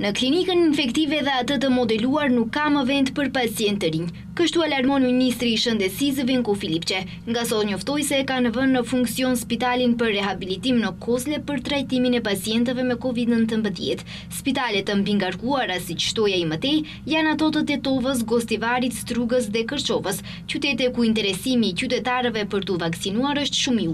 Në klinikën infektive dhe atë të modeluar nuk ka më vend për pacientë të rinj. Kështu alarmon ministri i Shëndetësisë Venko Filipçe, nga sot njoftoi se e kanë vënë në funksion spitalin për rehabilitim në Kozle për trajtimin e pacientëve me Covid nëntëmbëdhjetë. Spitale të mbingarkuara, siç shtoi ai më tej, janë ato të Tetovës, Gostivarit, Strugës dhe Kërçovës, qytete ku interesimi i qytetarëve për t'u vaksinuar është shumë i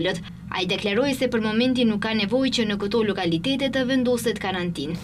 ulët. Ai deklaroi se për momentin nuk ka nevojë që në këto lokalitete të vendoset karantinë.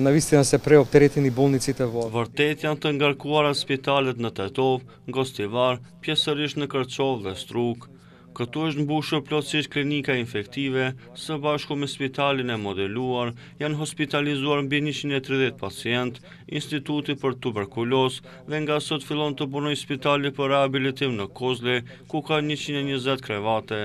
Navistina se preoptereteni bolnicite vo Te. Vërtet janë të ngarkuara spitalet në Tetovë, Gostivar, pjesërisht në Kërçovë dhe Strugë. Këtu është mbushur plotësisht klinika infektive, së bashku me spitalin e modeluar, janë hospitalizuar mbi njëqind e tridhjetë pacientë, Instituti për Tuberkulozë dhe nga sot fillon të punojë spitali për rehabilitim në Kozle, ku ka njëqind e njëzet krevate.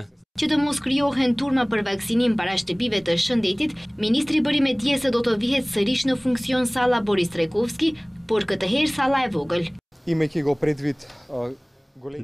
Që të mos krijohen turma për vaksinim para shtëpive të shëndetit, ministri bëri me dije se do të vihet sërish në funksion salla Boris Trajkovski, por këtë herë salla e vogël.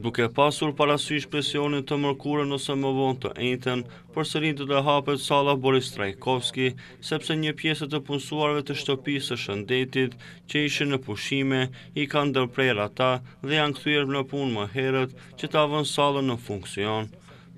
Duke pasur parasysh presionin të mërkurën ose më vonë të enjten, përsëri do të hapet salla Boris Trajkovski, sepse një pjesë e të punësuarve të shtëpisë së shëndetit, që ishin në pushime, i kanë ndërprerë ata dhe janë kthyer në punë më herët që ta vënë sallën në funksion.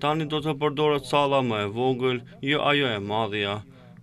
Tani do të përdoret salla më e vogël, jo ajo e madhja.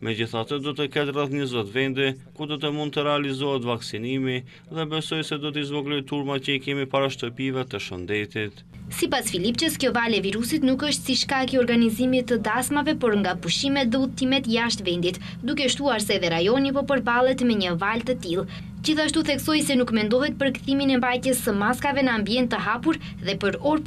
Megjithatë do të ketë rreth njëzet vende ku do të mund të realizohet vaksinimi dhe besoj se do t'i zvogëlojë turmat që i kemi para shtëpive të shëndetit. Sipas Filipçes, kjo valë e virusit nuk është si shkak i organizimit të dasmave, por nga pushimet dhe udhëtimet jashtë vendit, duke shtuar se edhe rajoni po përballet me një valë të tillë. Gjithashtu theksoi se nuk mendohet për kthimin e mbajtjes së maskave në ambient të hapur dhe për orë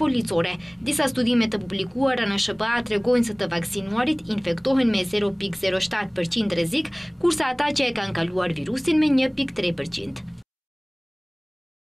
policore. Disa studime të publikuara në SHBA tregojnë se të vaksinuarit infektohen me zero pikë zero shtatë për qind rrezik, kurse ata që e kanë kaluar virusin me një pikë tre për qind.